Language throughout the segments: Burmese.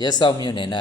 ရက်ဆောက်မြို့နယ်၌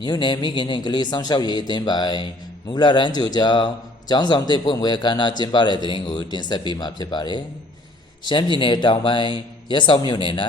မြို့နယ်မိခင်နှင့်ကလေးဆောင်ရှောက်ရေးအသင်းပိုင်မူလာရန်ဂျိုကျောင်းကျောင်းဆောင်တစ်ဖွင့်ပွဲအခမ်းအနားကျင်းပတဲ့တဲ့ရင်ကိုတင်ဆက်ပေးမှာဖြစ်ပါတယ်။ရှမ်းပြည်နယ်တောင်ပိုင်းရက်ဆောက်မြို့နယ်၌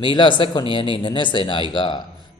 မေလ18ရက်နေ့နနက်10:00နာရီက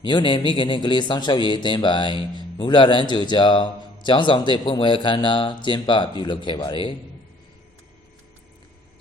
မြို့နယ်မိခင်နှင့်ကလေးဆောင်ရှောက်ရေးအသင်းပိုင်မူလာရန်ဂျိုကျောင်းကျောင်းဆောင်တစ်ဖွင့်ပွဲအခမ်းအနားကျင်းပပြုလုပ်ခဲ့ပါတယ်။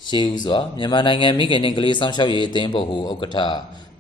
ရှေးဦးစွာမြန်မာနိုင်ငံမိခင်နှင့်ကလေးဆောင်ရှောက်ရေးအသင်းဘုတ်ဟူဥက္ကဋ္ဌ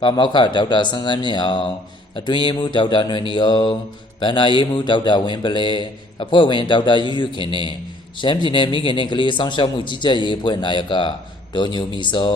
ပါမောက္ခဒေါက်တာဆန်းဆန်းမြင့်အောင်အတွင်းရေးမှူးဒေါက်တာຫນွေနီအောင်ဗန္နာရေးမှူးဒေါက်တာဝင်းပလဲအဖွဲ့ဝင်ဒေါက်တာယူယူခင်နှင့်ရှမ်းပြည်နယ်မိခင်နှင့်ကလေးဆောင်ရှောက်မှုကြီးကြပ်ရေးအဖွဲ့နာယကဒေါ်ညိုမီစော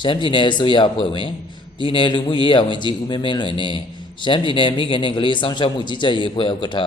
ရှမ်းပြည်နယ်အစိုးရအဖွဲ့ဝင်ပြည်내လူမှုရေးရာဝန်ကြီးဦးမင်းမင်းလွင်နှင့်ရှမ်းပြည်နယ်မိခင်နှင့်ကလေးဆောင်ရှောက်မှုကြီးကြပ်ရေးအဖွဲ့ဥက္ကဋ္ဌ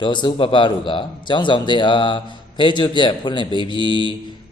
ဒေါ်စိုးပပတို့ကကျောင်းဆောင်တဲ့အားဖဲကျွတ်ပြက်ဖွင့်လှစ်ပေးပြီး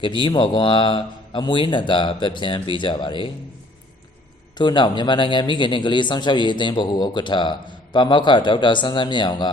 ကပီးမော်ကွန်အား အမွေးနတာပက်ဖြန်းပေးကြပါတယ်။ ထို့နောက်မြန်မာနိုင်ငံမိခင်နှင့်ကလေးဆောင်ရှောက်ရေးအသင်းဗဟိုဥက္ကဋ္ဌပါမောက္ခဒေါက်တာဆန်းဆန်းမြင့်အောင်က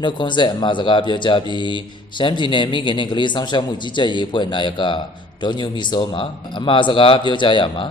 နှုတ်ခွန်းဆက်အမှာစကားပြောကြားပြီးရှမ်းပြည်နယ်မိခင်နှင့်ကလေးဆောင်ရှောက်မှုကြီးကြပ်ရေးအဖွဲ့နာယကဒေါ်ညိုမီစောမှအမှာစကားပြောကြားရမှာ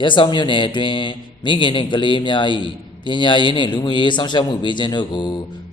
ရက်ဆောင်မြို့နယ်အတွင်းမိခင်နှင့်ကလေးများ၏ပညာရေးနှင့်လူမှုရေးဆောင်ရှောက်မှုပေးခြင်းတို့ကို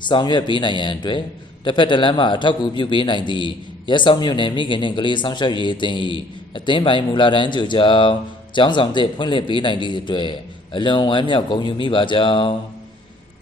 ဆောင်ရွက်ပေးနိုင်ရန်အတွက်တစ်ဖက်တစ်လမ်းမှအထောက်အကူပြုပေးနိုင်သည့်ရဲဆောင်မြို့နယ်မိခင်နှင့်ကလေးဆောင်ရှောက်ရေးအသင်း၏အသင်းပိုင်းမူလာတန်းကြိုကြောင်း ကျောင်းဆောင်သည့်ဖွင့်လှစ်ပေးနိုင်သည့်အတွက်အလွန်ဝမ်းမြောက်ဂုဏ်ယူမိပါကြောင်း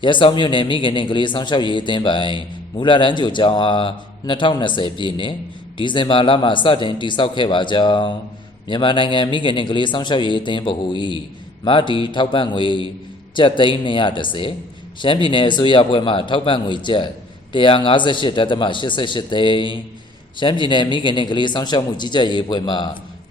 ရဲဆောင်မြို့နယ်မိခင်နှင့်ကလေးဆောင်ရှောက်ရေးအသင်းပိုင်းမူလာတန်းကြိုကြောင်းအား2020ပြည့်နှစ်ဒီဇင်ဘာလမှစတင်တည်ဆောက်ခဲ့ပါကြောင်းမြန်မာနိုင်ငံမိခင်နှင့်ကလေးဆောင်ရှောက်ရေးအသင်းဗဟို၏မဒီထောက်ပံ့ငွေကျပ်သိန်း230ရှမ်းပြည်နယ်အစိုးရဘွဲ့မှထောက်ပံ့ငွေကျပ်158.88သိန်းရှမ်းပြည်နယ်မိခင်နှင့်ကလေးဆောင်ရှောက်မှုကြီးကြပ်ရေးအဖွဲ့မှ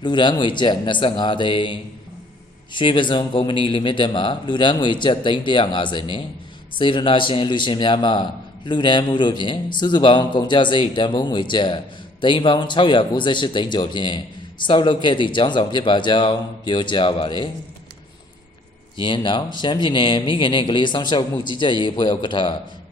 လူဒန်းငွေကျပ်25သိန်းရွှေပစုံကုမ္ပဏီလီမိတက်မှလူဒန်းငွေကျပ်သိန်း150နှင့်စေတနာရှင်အလူရှင်များမှလူဒန်းမှုတို့ဖြင့်စုစုပေါင်းကုန်ကျစရိတ်တန်ဖိုးငွေကျပ်သိန်းပေါင်း698သိန်းကျော်ဖြင့်စောက်လုပ်ခဲ့သည့်ကျောင်းဆောင်ဖြစ်ပါကြောင်းပြောကြားပါရယ်။ယင်းနောက်ရှမ်းပြည်နယ်မိခင်နှင့်ကလေးဆောင်ရှောက်မှုကြီးကြပ်ရေးအဖွဲ့ဥက္ကဋ္ဌ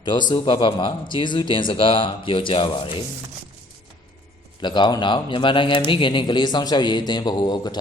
ဒေါ်စိုးပပမှကျေးဇူးတင်စကားပြောကြားပါရယ်။၎ င်းနောက်မြန်မာနိုင်ငံမိခင်နှင့်ကလေးဆောင်ရှောက်ရေးအသင်းဗဟိုဥက္ကဋ္ဌ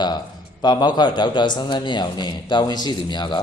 ပါမောက္ခဒေါက်တာဆန်းဆန်းမြင့်အောင်နှင့်တာဝန်ရှိသူများက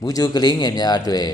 မူဂျိုကလေးငယ်များအတွက်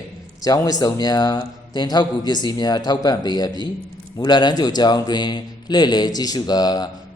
ကျောင်းဝတ်စုံများတင်ထောက်ကူပစ္စည်းများထောက်ပံ့ပေးအပ်ပြီးမူလာတန်းကြိုကျောင်းတွင်လှည့်လည်ကြည့်ရှုကာ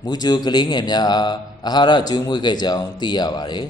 မူဂျိုကလေးငယ်များအားအာဟာရကျွေးမွေးခဲ့ကြောင်းသိရပါသည်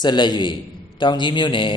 ဆက်လက်၍တောင်ကြီးမြို့နယ်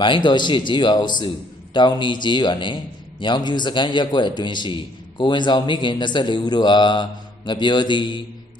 မိုင်းတော်ရှိကျေးရွာအုပ်စုတောင်နီကျေးရွာနှင့်ညောင်ပြူစကန်းရက်ကွက်အတွင်းရှိ ကိုဝင်ဆောင်မိခင်24ဦးတို့အားငပြောသည်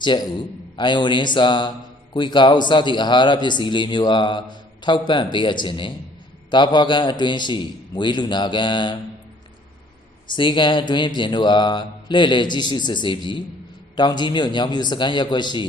ကြက်ဥအိုင်ယိုရင်းစာကွေကာအုပ်စသည့်အာဟာရပစ္စည်းလေးမျိုးအားထောက်ပံ့ပေးအပ်ခြင်းနှင့်တာဖွာကန်အတွင်းရှိမွေးလူနာကန်စေကန်အတွင်းပြင်တို့အားလှည့်လည်ကြည့်ရှုစစ်ဆေးပြီးတောင်ကြီးမြို့ညောင်ပြူစကန်းရက်ကွက်ရှိ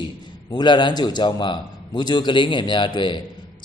မူလာရန်ကြိုကျောင်းမှမူဂျိုကလေးငယ်များအတွက်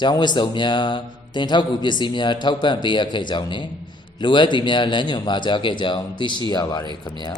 ကျောင်းဝတ်စုံများတင်ထောက်ကူပစ္စည်းများထောက်ပံ့ပေးအပ်ခဲ့ကြောင်းနှင့် လိုအပ်သည်များလမ်းညွှန်မှာကြားခဲ့ကြောင်းသိရှိရပါတယ်ခင်ဗျာ